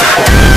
Thank